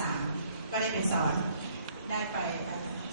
สามก็ได้ไปสอนได้ไป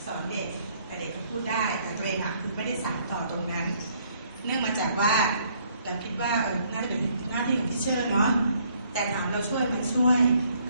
สอนเด็กแต่เด็กพูดได้แต่ตัวเองอะคือไม่ได้สานต่อตรงนั้น เนื่องมาจากว่าเราคิดว่าน่าจะเป็นหน้าที่ของทิเชอร์เนาะแต่ถามเราช่วยมันช่วย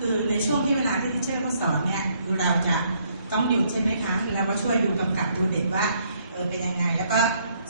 คือในช่วงที่เวลาที่ทิเชอร์เขาสอนเนี่ยคือเราจะต้องหยุดใช่ไหมคะแล้วก็ช่วยดูกำกับดูเด็กว่าเออเป็นยังไง แล้วก็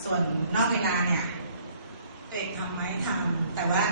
ส่วนนอกเวลาเนี่ยตัวเองทำไหมทำแต่ว่า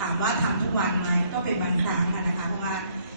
ถามว่าทำทุกวันไหมก็เป็นบางครั้งนะคะเพราะว่า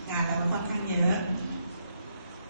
งานเราก็ค่อนข้างเยอะ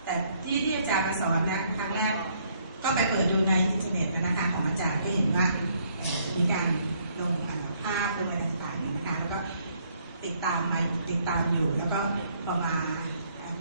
แต่ที่ที่อาจารย์มาสอนนะครั้งแรกก็ไปเปิดดูในอินเทอร์เน็ตนะคะของอาจารย์ก็เห็นว่ามีการลงภาพลงอะไรต่างๆนะคะแล้วก็ติดตามมาติดตามอยู่ แล้วก็พอมา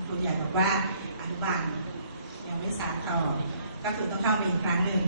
ครูใหญ่บอกว่าอนุบาลยังไม่สานต่อ ก็คือต้องเข้าไปอีกครั้งหนึ่ง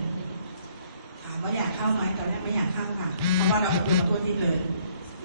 ถามว่าอยากเข้าไหมตอนแรกไม่อยากเข้าค่ะเพราะว่าเราไปดูมาทั่วที่เลย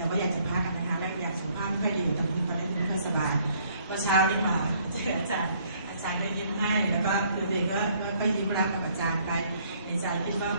เราก็อยากจะพักกันนะคะแล้วอยากสุขภาพไม่ค่อยดีแตอนนี้ตอนแรกไม่ค่อยสบายเมื่อเช้านี่มาเจออาจารย์อาจารย์ก็ยิ้มให้ แล้วก็คือเด็กก็ก็ยิ้มรับกับอาจารย์ไปในใจคิดว่า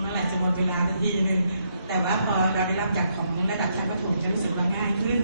เมื่อไหร่จะหมดเวลาสักทีนึงแต่ว่าพอเราได้รับจากของระดับชั้นประถมจะรู้สึกว่าง่ายขึ้น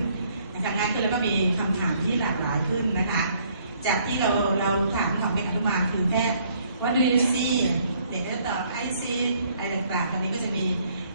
นะคะง่ายขึ้นแล้วก็มีคำถามที่หลากหลายขึ้นนะคะ จากที่เราเราถามของเป็นอนุบาลคือแค่ว่าดูซีเด็กก็จะตอบไอซีอะไรต่างๆ ตอนนี้ก็จะมี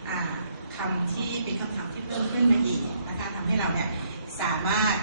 อ่าคำที่เป็นคำถามที่ เนี่ยสามารถ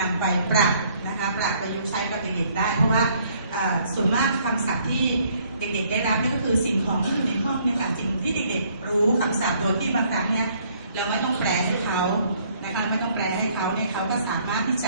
นำไปปรับนะคะปรับประยุกต์ใช้กับเด็กๆได้ เพราะว่าส่วนมากคำศัพท์ที่เด็กๆได้รับนี่ก็คือสิ่งของที่อยู่ในห้องเนี่ยค่ะสิ่งที่เด็กๆ รู้คำศัพท์โดยที่บางครั้งเนี่ยเราไม่ต้องแปลให้เขานะคะไม่ต้องแปลให้เขาเนี่ยเขาก็สามารถที่จะ